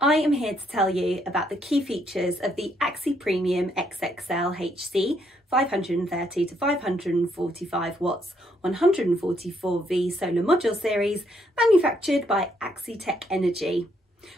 I am here to tell you about the key features of the AXI Premium XXL HC 530 to 545 watts 144V solar module series manufactured by Axitec Energy.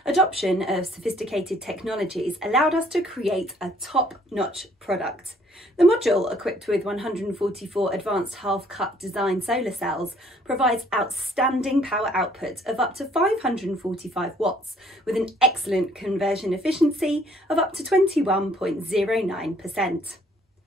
Adoption of sophisticated technologies allowed us to create a top-notch product. The module, equipped with 144 advanced half-cut design solar cells, provides outstanding power output of up to 545 watts with an excellent conversion efficiency of up to 21.09%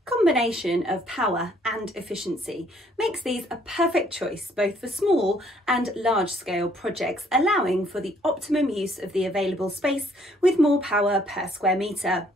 combination of power and efficiency makes these a perfect choice both for small and large scale projects, allowing for the optimum use of the available space with more power per square metre.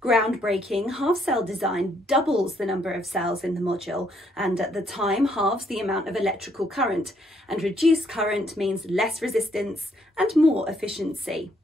Groundbreaking half cell design doubles the number of cells in the module and at the time halves the amount of electrical current and reduced current means less resistance and more efficiency.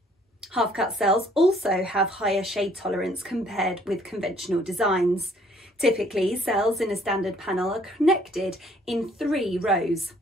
Half-cut cells also have higher shade tolerance compared with conventional designs. Typically, cells in a standard panel are connected in three rows.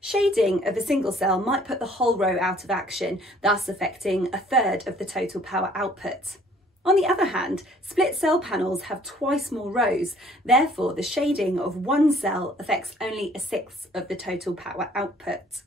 Shading of a single cell might put the whole row out of action, thus affecting a third of the total power output. On the other hand, split cell panels have twice more rows, therefore the shading of one cell affects only a sixth of the total power output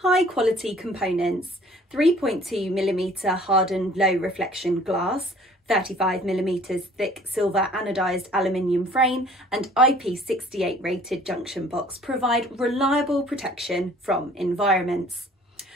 high quality components, 3.2mm hardened low reflection glass, 35mm thick silver anodized aluminium frame and IP68 rated junction box provide reliable protection from environments.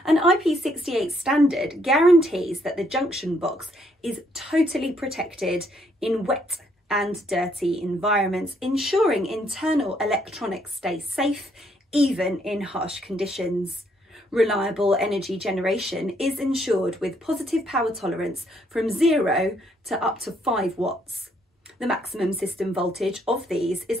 An IP68 standard guarantees that the junction box is totally protected in wet and dirty environments, ensuring internal electronics stay safe even in harsh conditions. Reliable energy generation is ensured with positive power tolerance from 0 to up to 5 watts. The maximum system voltage of these is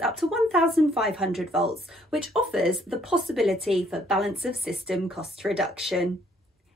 up to 1500 volts, which offers the possibility for balance of system cost reduction.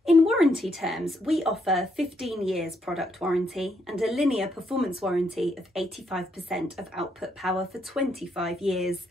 In warranty terms, we offer 15 years product warranty and a linear performance warranty of 85% of output power for 25 years,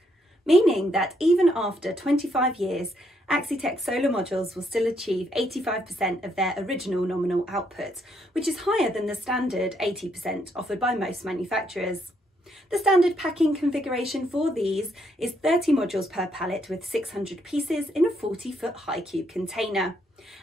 meaning that even after 25 years, Axitec solar modules will still achieve 85% of their original nominal output, which is higher than the standard 80% offered by most manufacturers. The standard packing configuration for these is 30 modules per pallet with 600 pieces in a 40 foot high cube container.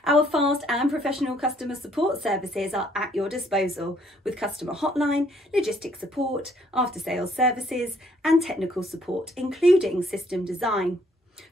Our fast and professional customer support services are at your disposal with customer hotline, logistic support, after sales services and technical support including system design.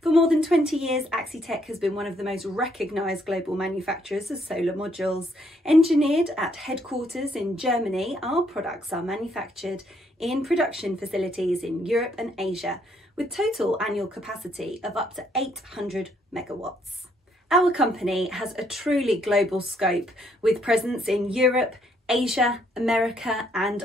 For more than 20 years, Axitec has been one of the most recognised global manufacturers of solar modules. Engineered at headquarters in Germany, our products are manufactured in production facilities in Europe and Asia, with total annual capacity of up to 800 megawatts. Our company has a truly global scope with presence in Europe, Asia, America and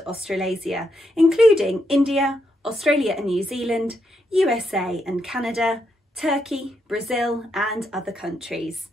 Australasia, including India, Australia and New Zealand, USA and Canada, Turkey, Brazil and other countries.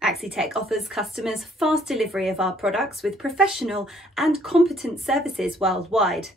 Axitec offers customers fast delivery of our products with professional and competent services worldwide.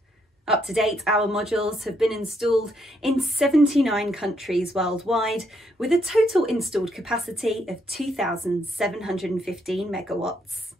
Up to date, our modules have been installed in 79 countries worldwide with a total installed capacity of 2,715 megawatts.